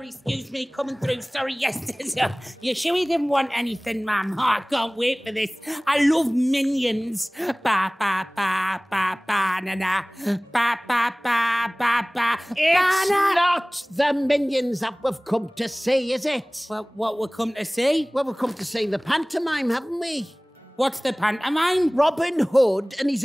sorry, excuse me, coming through. Sorry, yes. you sure you didn't want anything, ma'am? Oh, I can't wait for this. I love minions. Ba ba ba ba ba na na. Ba ba ba ba ba. It's ba, not the minions that we've come to see, is it? Well, what we've come to see? Well, we've come to see the pantomime, haven't we? What's the pantomime? Robin Hood and his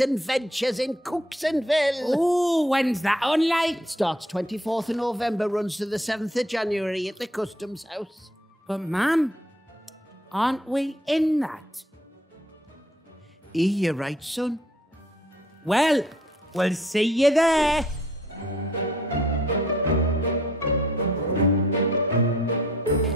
adventures in Cooksonville. Oh, when's that on like? Starts 24th of November, runs to the 7th of January at the Customs House. But, ma'am, aren't we in that? Eh, you're right, son. Well, we'll see you there.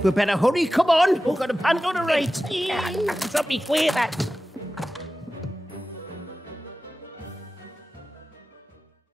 We better hurry, come on. We've got a panto to write. Drop me clear that.